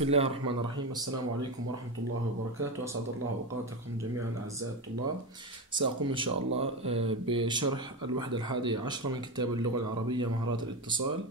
بسم الله الرحمن الرحيم. السلام عليكم ورحمة الله وبركاته. أسعد الله أوقاتكم جميعا أعزائي الطلاب. سأقوم إن شاء الله آه، بشرح الوحدة الحادية عشرة من كتاب اللغة العربية مهارات الاتصال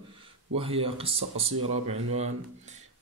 وهي قصة قصيرة بعنوان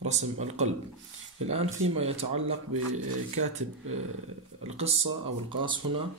رسم القلب. الآن فيما يتعلق بكاتب آه، القصة أو القاص هنا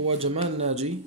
هو جمال ناجي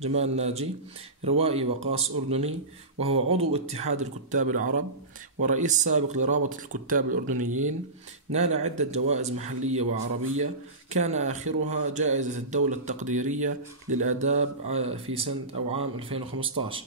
جمال ناجي روائي وقاص أردني وهو عضو اتحاد الكتاب العرب ورئيس سابق لرابطة الكتاب الأردنيين نال عدة جوائز محلية وعربية. كان آخرها جائزة الدولة التقديرية للآداب في سنة أو عام 2015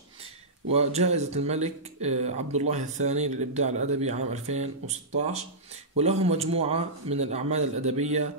وجائزة الملك آه، عبد الله الثاني للإبداع الأدبي عام 2016 وله مجموعة من الأعمال الأدبية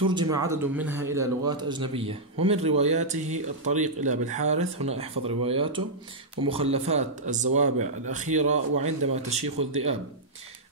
ترجم عدد منها إلى لغات أجنبية. ومن رواياته الطريق إلى بالحارث هنا احفظ رواياته ومخلفات الزوابع الأخيرة وعندما تشيخ الذئاب.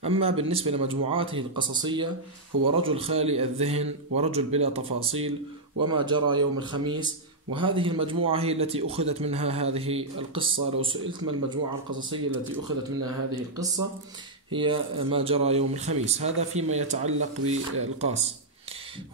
أما بالنسبة لمجموعاته القصصية هو رجل خالي الذهن ورجل بلا تفاصيل وما جرى يوم الخميس. وهذه المجموعة هي التي أخذت منها هذه القصة. لو سئلت ما المجموعة القصصية التي أخذت منها هذه القصة هي ما جرى يوم الخميس. هذا فيما يتعلق بالقاص.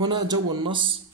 هنا جو النص.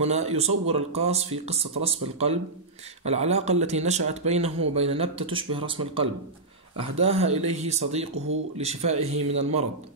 هنا يصور القاص في قصة رسم القلب العلاقة التي نشأت بينه وبين نبتة تشبه رسم القلب. أهداها إليه صديقه لشفائه من المرض.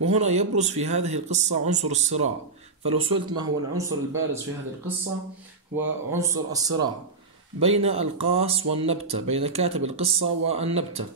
وهنا يبرز في هذه القصة عنصر الصراع. فلو سئلت ما هو العنصر البارز في هذه القصة هو عنصر الصراع بين القاص والنبتة بين كاتب القصة والنبتة.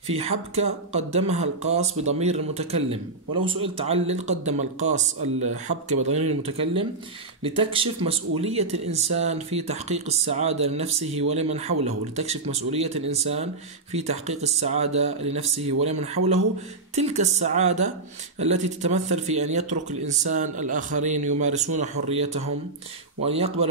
في حبكة قدمها القاص بضمير المتكلم. ولو سئلت علل قدم القاص الحبكة بضمير المتكلم لتكشف مسؤولية الإنسان في تحقيق السعادة لنفسه ولمن حوله. لتكشف مسؤولية الإنسان في تحقيق السعادة لنفسه ولمن حوله. تلك السعادة التي تتمثل في أن يترك الإنسان الآخرين يمارسون حريتهم وأن يقبل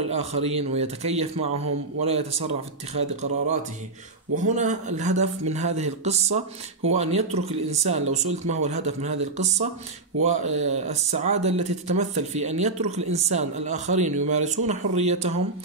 الآخرين ويتكيف معهم ولا يتسرع في اتخاذ قراراته. وهنا الهدف من هذه القصة هو أن يترك الإنسان لو سئلت ما هو الهدف من هذه القصة والسعادة التي تتمثل في أن يترك الإنسان الآخرين يمارسون حريتهم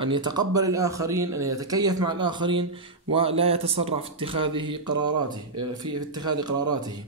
أن يتقبل الآخرين أن يتكيف مع الآخرين ولا يتسرع في اتخاذه قراراته في اتخاذ قراراته.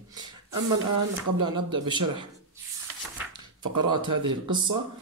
أما الآن قبل أن أبدأ بشرح فقرات هذه القصة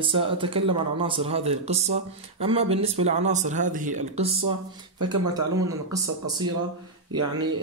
سأتكلم عن عناصر هذه القصة. أما بالنسبة لعناصر هذه القصة فكما تعلمون أن القصة القصيرة يعني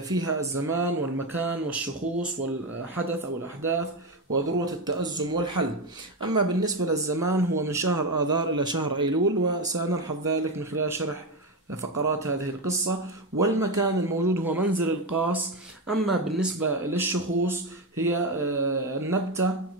فيها الزمان والمكان والشخوص والحدث أو الأحداث وذروة التأزم والحل. أما بالنسبة للزمان هو من شهر آذار إلى شهر أيلول وسنلحظ ذلك من خلال شرح فقرات هذه القصة. والمكان الموجود هو منزل القاص. أما بالنسبة للشخوص هي النبتة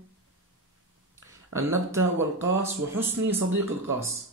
النبتة والقاص وحسني صديق القاص.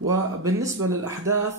وبالنسبة للأحداث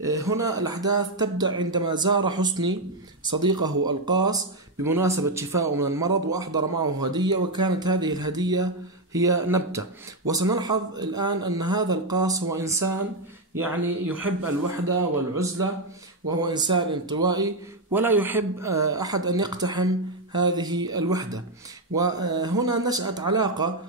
هنا الأحداث تبدأ عندما زار حسني صديقه القاص بمناسبة شفائه من المرض وأحضر معه هدية وكانت هذه الهدية هي نبتة. وسنلحظ الآن أن هذا القاص هو إنسان يعني يحب الوحدة والعزلة وهو إنسان انطوائي ولا يحب أحد أن يقتحم هذه الوحدة. وهنا نشأت علاقة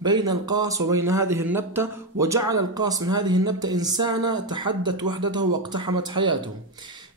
بين القاص وبين هذه النبتة وجعل القاص من هذه النبتة إنسانة تحدت وحدته واقتحمت حياته.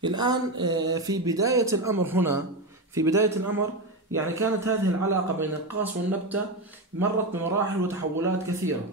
الآن في بداية الأمر هنا في بداية الأمر يعني كانت هذه العلاقة بين القاص والنبتة مرت بمراحل وتحولات كثيرة.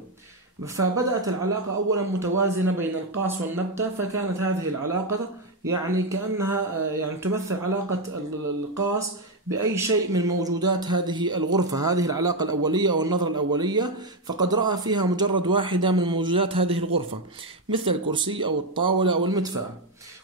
فبدأت العلاقة أولا متوازنة بين القاص والنبتة فكانت هذه العلاقة يعني كأنها يعني تمثل علاقة القاص بأي شيء من موجودات هذه الغرفة هذه العلاقة الأولية أو النظرة الأولية فقد رأى فيها مجرد واحدة من موجودات هذه الغرفة مثل الكرسي أو الطاولة أو المدفأة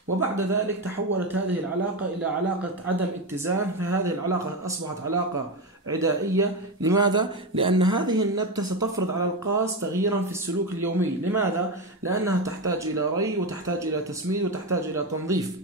وبعد ذلك تحولت هذه العلاقة إلى علاقة عدم اتزان فهذه العلاقة أصبحت علاقة عدائية لماذا؟ لأن هذه النبتة ستفرض على القاص تغييرا في السلوك اليومي لماذا؟ لأنها تحتاج إلى ري وتحتاج إلى تسميد وتحتاج إلى تنظيف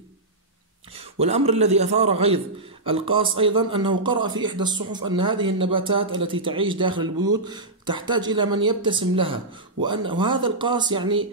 والأمر الذي أثار غيظ القاص أيضا أنه قرأ في إحدى الصحف أن هذه النباتات التي تعيش داخل البيوت تحتاج إلى من يبتسم لها وأن وهذا القاص يعني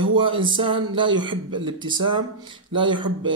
هو إنسان لا يحب الابتسام لا يحب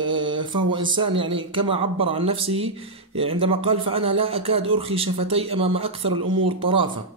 فهو إنسان يعني كما عبر عن نفسه عندما قال فأنا لا أكاد أرخي شفتي أمام أكثر الأمور طرافة.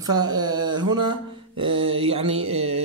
فهنا يعني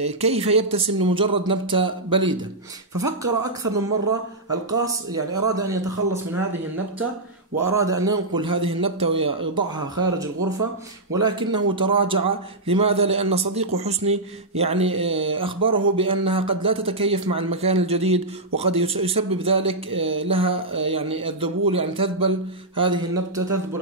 كيف يبتسم لمجرد نبتة بليدة. ففكر أكثر من مرة القاص يعني أراد أن يتخلص من هذه النبتة وأراد أن ينقل هذه النبتة ويضعها خارج الغرفة ولكنه تراجع. لماذا؟ لأن صديق حسني يعني آه، أخبره بأنها قد لا تتكيف مع المكان الجديد وقد يسبب ذلك آه، لها آه، يعني الذبول يعني تذبل هذه النبتة تذبل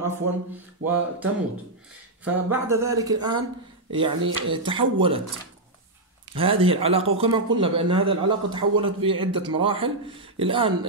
عفوا وتموت. فبعد ذلك الآن يعني تحولت هذه العلاقة وكما قلنا بأن هذه العلاقة تحولت بعدة مراحل. الآن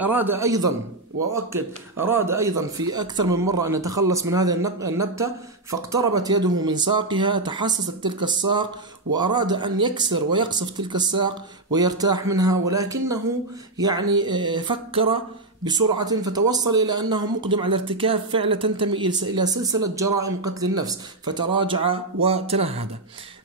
أراد أيضا وأؤكد أراد أيضا في أكثر من مرة أن يتخلص من هذه النبتة فاقتربت يده من ساقها تحسست تلك الساق وأراد أن يكسر ويقصف تلك الساق ويرتاح منها ولكنه يعني آه، فكر بسرعة فتوصل إلى أنه مقدم على ارتكاب فعلة تنتمي إلى سلسلة جرائم قتل النفس فتراجع وتنهد.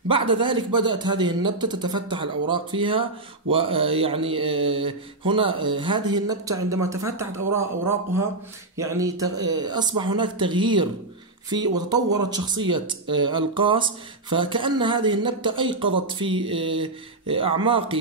بعد ذلك بدأت هذه النبتة تتفتح الأوراق فيها ويعني آه، هنا آه، هذه النبتة عندما تفتحت أوراقها يعني آه، أصبح هناك تغيير في وتطورت شخصية القاس فكأن هذه النبتة أيقظت في أعماق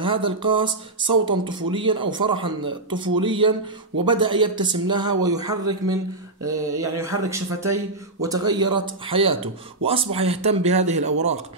هذا القاس صوتا طفوليا أو فرحا طفوليا وبدأ يبتسم لها ويحرك من آه، يعني يحرك شفتيه وتغيرت حياته وأصبح يهتم بهذه الأوراق.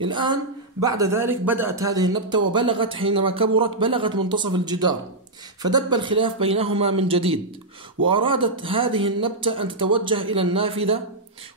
الآن بعد ذلك بدأت هذه النبتة وبلغت حينما كبرت بلغت منتصف الجدار فدب الخلاف بينهما من جديد وأرادت هذه النبتة أن تتوجه إلى النافذة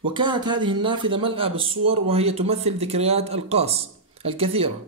وكانت هذه النافذة ملأى بالصور وهي تمثل ذكريات القاص الكثيرة.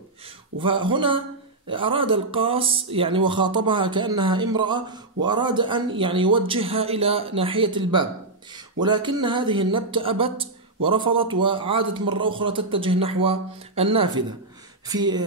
فهنا أراد القاص يعني وخاطبها كأنها امرأة وأراد أن يعني يوجهها إلى ناحية الباب ولكن هذه النبتة أبت ورفضت وعادت مرة أخرى تتجه نحو النافذة. في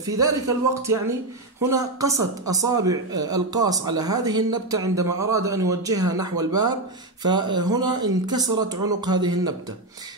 في ذلك الوقت يعني هنا قصت أصابع القاص على هذه النبتة عندما أراد أن يوجهها نحو الباب فهنا انكسرت عنق هذه النبتة.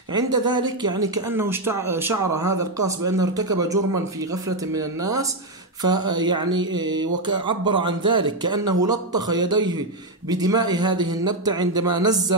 عند ذلك يعني كأنه شعر هذا القاص بأنه ارتكب جرما في غفلة من الناس فيعني وعبر عن ذلك كأنه لطخ يديه بدماء هذه النبتة عندما نز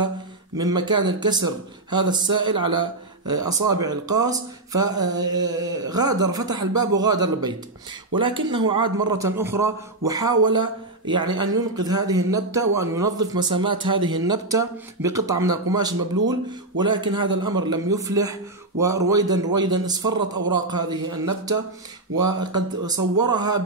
من مكان الكسر هذا السائل على أصابع القاس فغادر فتح الباب وغادر البيت. ولكنه عاد مرة أخرى وحاول يعني أن ينقذ هذه النبتة وأن ينظف مسامات هذه النبتة بقطع من القماش المبلول ولكن هذا الأمر لم يفلح ورويدا رويدا اصفرت أوراق هذه النبتة وقد صورها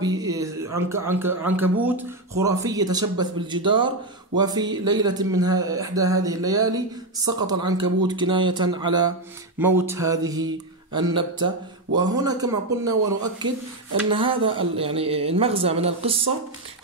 بعنكبوت خرافي يتشبث بالجدار وفي ليلة من إحدى هذه الليالي سقط العنكبوت كناية على موت هذه النبتة. وهنا كما قلنا ونؤكد أن هذا يعني المغزى من القصة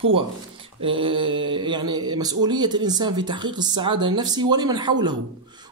هو آه، يعني مسؤولية الإنسان في تحقيق السعادة لنفسه ولمن حوله.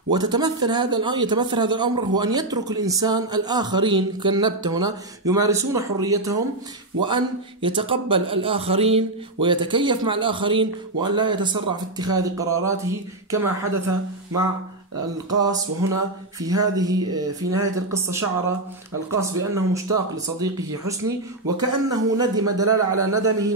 وتتمثل هذا يتمثل هذا الأمر هو أن يترك الإنسان الآخرين كالنبتة هنا يمارسون حريتهم وأن يتقبل الآخرين ويتكيف مع الآخرين وأن لا يتسرع في اتخاذ قراراته كما حدث مع القاص وهنا في هذه في نهاية القصة شعر القاص بأنه مشتاق لصديقه حسني وكأنه ندم دلالة على ندمه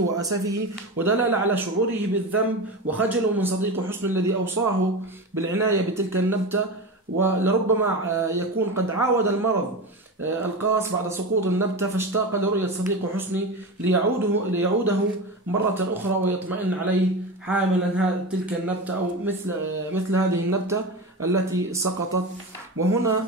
وأسفه ودلالة على شعوره بالذنب وخجله من صديق حسن الذي أوصاه بالعناية بتلك النبتة ولربما يكون قد عاود المرض القاص بعد سقوط النبتة فاشتاق لرؤية صديق حسني ليعوده, ليعوده مرة أخرى ويطمئن عليه حاملا تلك النبتة أو مثل مثل هذه النبتة. التي سقطت. وهنا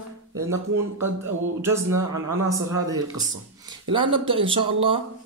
نكون قد أوجزنا عن عناصر هذه القصة. الآن نبدأ إن شاء الله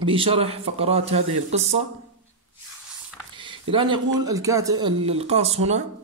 بشرح فقرات هذه القصة. الآن يقول الكاتب القاص هنا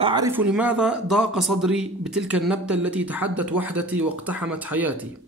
أعرف لماذا ضاق صدري بتلك النبتة التي تحدت وحدتي واقتحمت حياتي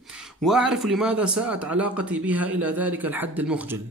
وأعرف لماذا ساءت علاقتي بها إلى ذلك الحد المخجل.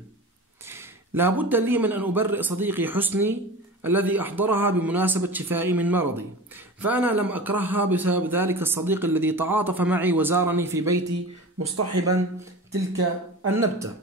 لا بد لي من أن أبرئ صديقي حسني الذي أحضرها بمناسبة شفائي من مرضي. فأنا لم أكرهها بسبب ذلك الصديق الذي تعاطف معي وزارني في بيتي مصطحبا تلك النبتة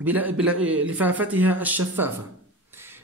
بلفافتها الشفافة.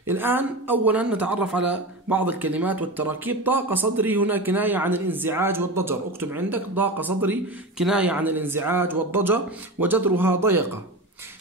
الآن أولا نتعرف على بعض الكلمات والتراكيب. ضاق صدري هنا كناية عن الانزعاج والضجر. أكتب عندك ضاق صدري كناية عن الانزعاج والضجر وجدرها ضيقة.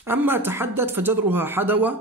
أما تحدث فجدرها حدوى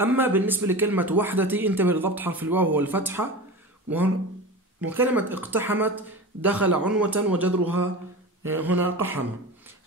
أما بالنسبة لكلمة وحدتي انتبه لضبط حرف الواو والفتحة وكلمة اقتحمت دخل عنوة وجذرها هنا قحم.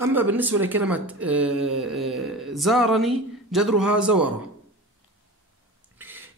أما بالنسبة لكلمة زارني جذرها زور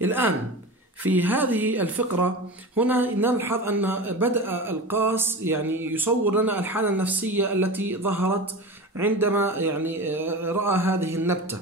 الآن في هذه الفقرة هنا نلحظ أن بدأ القاس يعني يصور لنا الحالة النفسية التي ظهرت عندما يعني رأى هذه النبتة.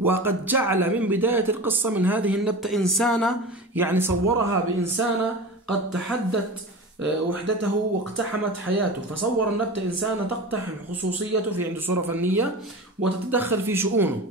وقد جعل من بداية القصة من هذه النبتة إنسانة يعني صورها بإنسانة قد تحدت وحدته واقتحمت حياته. فصور النبتة إنسانة تقتحم خصوصيته في عند صورة فنية وتتدخل في شؤونه.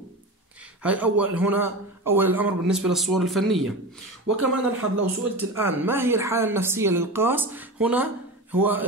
هاي أول هنا أول الأمر بالنسبة للصور الفنية. وكما نلحظ لو سئلت الآن ما هي الحالة النفسية للقاس هنا هو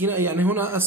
يعني هنا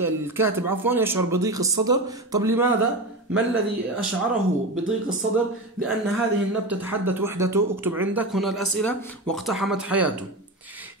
الكاتب عفوا يشعر بضيق الصدر. طب لماذا؟ ما الذي أشعره بضيق الصدر؟ لأن هذه النبتة تحدت وحدته. اكتب عندك هنا الأسئلة واقتحمت حياته.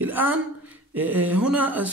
الآن هنا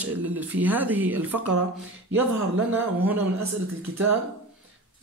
في هذه الفقرة يظهر لنا وهنا من أسئلة الكتاب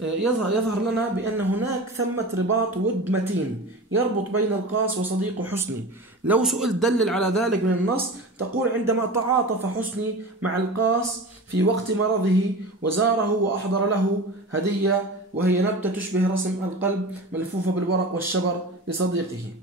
يظهر, يظهر لنا بأن هناك ثمة رباط ود متين يربط بين القاس وصديقه حسني. لو سئلت دلل على ذلك من النص تقول عندما تعاطف حسني مع القاس في وقت مرضه وزاره وأحضر له هدية وهي نبتة تشبه رسم القلب ملفوفة بالورق والشبر لصديقه.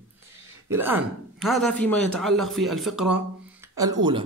الآن هذا فيما يتعلق في الفقرة الأولى.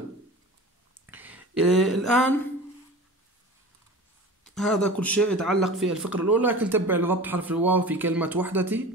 الآن هذا كل شيء يتعلق في الفقرة الأولى لكن تبع لضبط حرف الواو في كلمة وحدتي.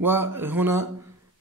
وهنا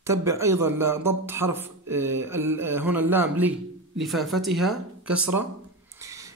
تبع أيضا لضبط حرف آه، هنا اللام لي لفافتها كسرة.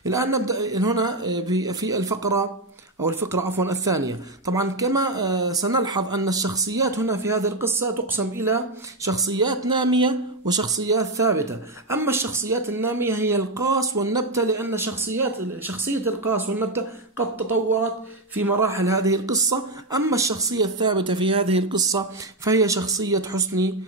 الآن نبدأ هنا آه، في الفقرة أو الفقرة عفوا الثانية. طبعا كما آه، سنلحظ أن الشخصيات هنا في هذه القصة تقسم إلى شخصيات نامية وشخصيات ثابتة. أما الشخصيات النامية هي القاس والنبتة لأن شخصيات شخصية القاس والنبتة قد تطورت في مراحل هذه القصة. أما الشخصية الثابتة في هذه القصة فهي شخصية حسني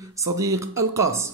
صديق القاس.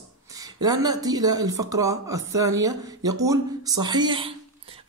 الآن نأتي إلى الفقرة الثانية يقول صحيح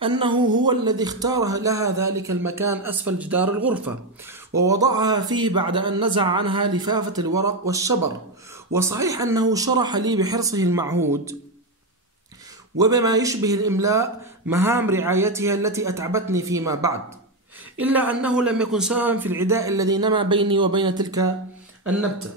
أنه هو الذي اختار لها ذلك المكان أسفل جدار الغرفة ووضعها فيه بعد أن نزع عنها لفافة الورق والشبر. وصحيح أنه شرح لي بحرصه المعهود. وبما يشبه الإملاء مهام رعايتها التي أتعبتني فيما بعد. إلا أنه لم يكن سببا في العداء الذي نما بيني وبين تلك النبتة.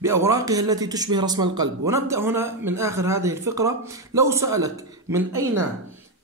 بأوراقها التي تشبه رسم القلب. ونبدأ هنا من آخر هذه الفقرة. لو سألك من أين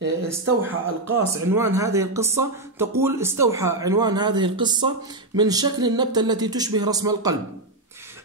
آه، استوحى القاس عنوان هذه القصة تقول استوحى عنوان هذه القصة من شكل النبتة التي تشبه رسم القلب.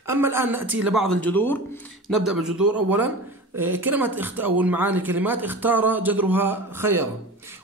أما الآن نأتي لبعض الجذور. نبدأ بالجذور أولا. آه، كلمة اخت أو المعاني الكلمات اختار جذرها خير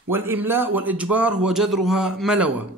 والإملاء والإجبار هو جذرها ملوى.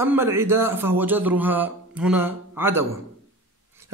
أما العداء فهو جذرها هنا عدوى.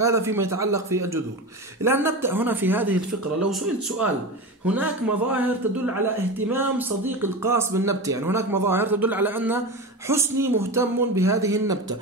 هذا فيما يتعلق في الجذور. الآن نبدأ هنا في هذه الفقرة. لو سئلت سؤال هناك مظاهر تدل على اهتمام صديق القاس بالنبتة يعني هناك مظاهر تدل على أن حسني مهتم بهذه النبتة.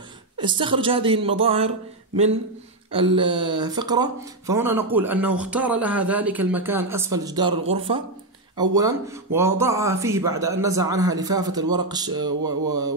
استخرج هذه المظاهر من الفقرة. فهنا نقول أنه اختار لها ذلك المكان أسفل جدار الغرفة أولا ووضعها فيه بعد أن نزع عنها لفافة الورق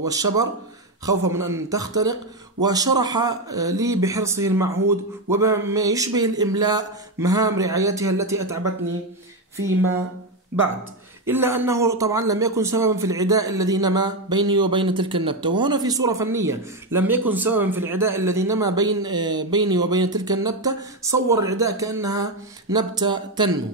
والشبر خوفا من أن تختنق وشرح آه، لي بحرصه المعهود وبما يشبه الإملاء مهام رعايتها التي أتعبتني فيما بعد. إلا أنه طبعا لم يكن سببا في العداء الذي نما بيني وبين تلك النبتة. وهنا في صورة فنية. لم يكن سببا في العداء الذي نما بين آه، بيني وبين تلك النبتة. صور العداء كأنها نبتة تنمو.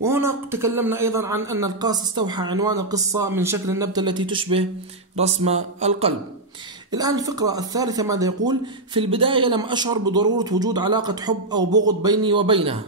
وهنا تكلمنا أيضا عن أن القاص استوحى عنوان القصة من شكل النبتة التي تشبه رسم القلب. الآن الفقرة الثالثة ماذا يقول؟ في البداية لم أشعر بضرورة وجود علاقة حب أو بغض بيني وبينها.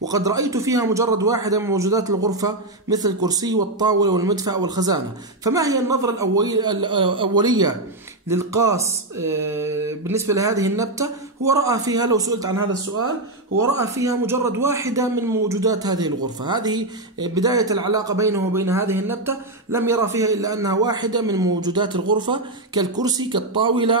وقد رأيت فيها مجرد واحدة من موجودات الغرفة مثل الكرسي والطاولة والمدفأ والخزانة. فما هي النظرة الأولية للقاس آه، بالنسبة لهذه النبتة هو رأى فيها لو سئلت عن هذا السؤال هو رأى فيها مجرد واحدة من موجودات هذه الغرفة. هذه بداية العلاقة بينه وبين هذه النبتة لم يرى فيها إلا أنها واحدة من موجودات الغرفة كالكرسي كالطاولة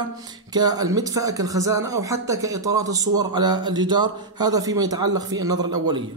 كالمدفأة كالخزانة أو حتى كإطارات الصور على الجدار. هذا فيما يتعلق في النظرة الأولية.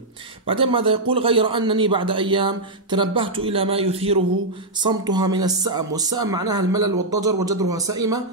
بعدين ماذا يقول؟ غير أنني بعد أيام تنبهت إلى ما يثيره صمتها من السأم. والسأم معناها الملل والضجر وجدرها سائمة.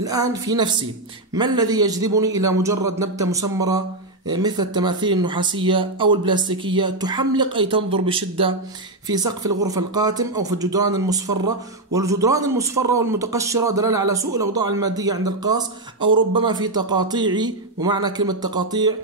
الآن في نفسي ما الذي يجذبني إلى مجرد نبتة مسمرة مثل التماثيل النحاسية أو البلاستيكية تحملق أي تنظر بشدة في سقف الغرفة القاتم أو في الجدران المصفرة؟ والجدران المصفرة والمتقشرة دلالة على سوء الأوضاع المادية عند القاص أو ربما في تقاطيع ومعنى كلمة تقاطيع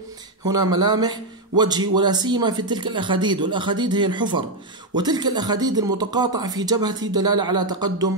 هنا ملامح وجهي ولا سيما في تلك الأخاديد والأخاديد هي الحفر. وتلك الأخاديد المتقاطعة في جبهته دلالة على تقدم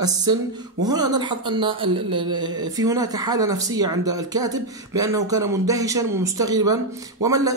السن. وهنا نلحظ أن في هناك حالة نفسية عند الكاتب بأنه كان مندهشا ومستغربا.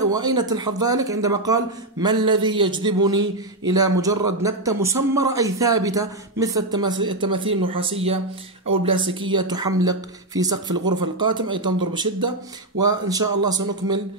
وأين تلحظ ذلك؟ عندما قال ما الذي يجذبني إلى مجرد نبتة مسمرة أي ثابتة مثل التماثيل النحاسية أو البلاستيكية تحملق في سقف الغرفة القاتم أي تنظر بشدة وإن شاء الله سنكمل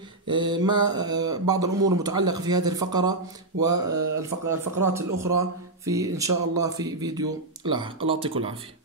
ما آه، بعض الأمور المتعلقة في هذه الفقرة والفقرات الأخرى في إن شاء الله في فيديو لاحق. الله يعطيكم العافية.